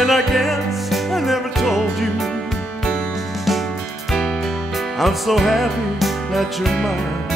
And I guess I never told you I'm so happy that you're mine.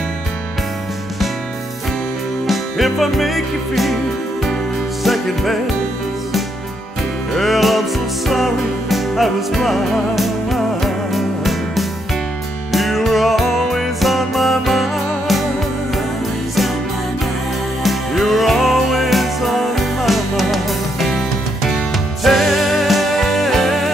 If I make you feel second best, girl, I'm so sorry I was blind.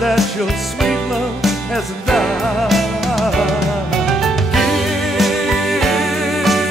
That your sweet love hasn't died.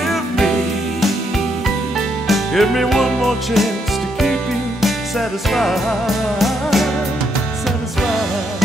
Give me, give me one more chance to keep you satisfied, satisfied.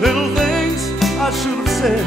Little things I should have said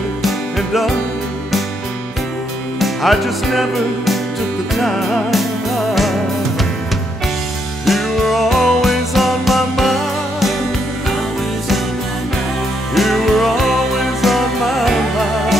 and done. I just never took the time. You were always on my mind. You were always on my mind.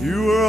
You were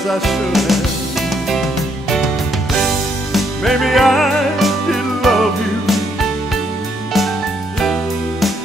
as I should have. Maybe I didn't love you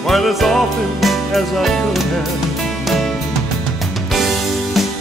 quite as often as I could have.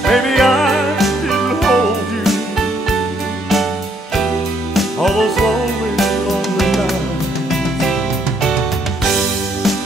Maybe I didn't hold you all those lonely, lonely nights,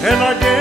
and I gave.